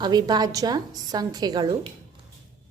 ಅವಿಭಾಜ್ಯ ಸಂಖ್ಯೆಗಳು.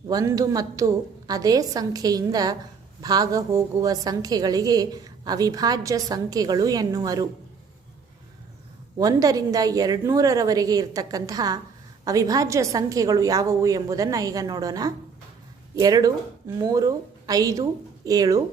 ಒಂದು ಮತ್ತು ಅದೇ ಸಂಖ್ಯೆಯಿಂದ ಭಾಗ ಹೋಗುವ ಸಂಖ್ಯೆಗಳಿಗೆ ಅವಿಭಾಜ್ಯ ಸಂಖ್ಯೆಗಳು ಎನ್ನುವರು. ಒಂದರಿಂದ ಎರಡುನೂರರವರೆಗೆ ಇರತಕ್ಕಂತಹ ಅವಿಭಾಜ್ಯ ಸಂಖ್ಯೆಗಳು ಯಾವುವು ಎಂಬುದನ್ನು ಈಗ ನೋಡೋಣ. ಎರಡು, ಮೂರು, ಐದು, ಏಳು,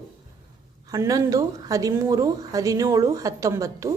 ಹನ್ನೊಂದು, ಹದಿಮೂರು, ಹದಿನೇಳು, ಹತ್ತೊಂಬತ್ತು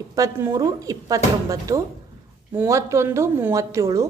ಇಪ್ಪತ್ತ್ಮೂರು ಇಪ್ಪತ್ತೊಂಬತ್ತು ಮೂವತ್ತೊಂದು, ಮೂವತ್ತೇಳು,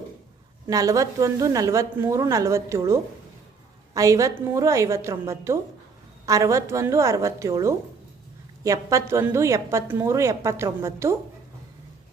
ನಲವತ್ತೊಂದು ನಲವತ್ತ್ಮೂರು ನಲವತ್ತೇಳು ಐವತ್ತ್ಮೂರು ಐವತ್ತೊಂಬತ್ತು, ಅರವತ್ತೊಂದು, ಅರವತ್ತೇಳು, ಎಪ್ಪತ್ತೊಂದು ಎಪ್ಪತ್ತ್ಮೂರು ಎಪ್ಪತ್ತೊಂಬತ್ತು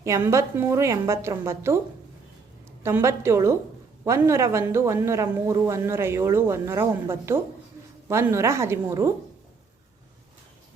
ಎಂಬತ್ತ್ಮೂರು ಎಂಬತ್ತೊಂಬತ್ತು, ತೊಂಬತ್ತೇಳು, ಒಂದೂರ ಒಂದು, ಒಂದೂರ ಮೂರು, ಒಂದೂರ ಏಳು, ಒಂದೂರ ಒಂಬತ್ತು, ಒಂದೂರ ಹದಿಮೂರು,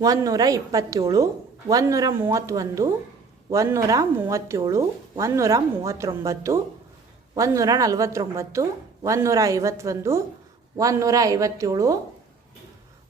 ಒಂದೂರ ಇಪ್ಪತ್ತೇಳು, ಒಂದೂರ ಮೂವತ್ತೊಂದು ಒಂದೂರ ಮೂವತ್ತೇಳು, ಒಂದೂರ ಮೂವತ್ತೊಂಬತ್ತು, ಒಂದೂರ ನಲವತ್ತೊಂಬತ್ತು, ಒಂದೂರ ಐವತ್ತೊಂದು, ಒಂದೂರ ಐವತ್ತೇಳು,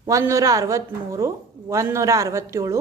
ಒಂದೂರ ಅರವತ್ತ್ಮೂರು, ಒಂದೂರ ಅರವತ್ತೇಳು,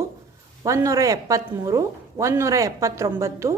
ಒಂದೂರ ಎಪ್ಪತ್ತ್ಮೂರು, ಒಂದೂರ ಎಪ್ಪತ್ತೊಂಬತ್ತು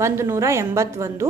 ಒಂದು ನೂರ ಎಂಬತ್ತೊಂದು,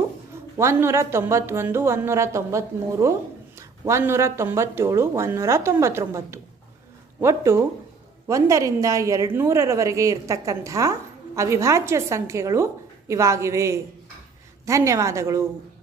ಒಂದೂರ ತೊಂಬತ್ತೊಂದು, ಒಂದೂರ ತೊಂಬತ್ತ್ಮೂರು, ಒಂದೂರ ತೊಂಬತ್ತೇಳು, ಒಂದೂರ ತೊಂಬತ್ತೊಂಬತ್ತು. ಒಟ್ಟು ಒಂದರಿಂದ ಎರಡುನೂರರವರೆಗೆ ಇರತಕ್ಕಂತಹ ಅವಿಭಾಜ್ಯ ಸಂಖ್ಯೆಗಳು ಇವಾಗಿವೆ. ಧನ್ಯವಾದಗಳು.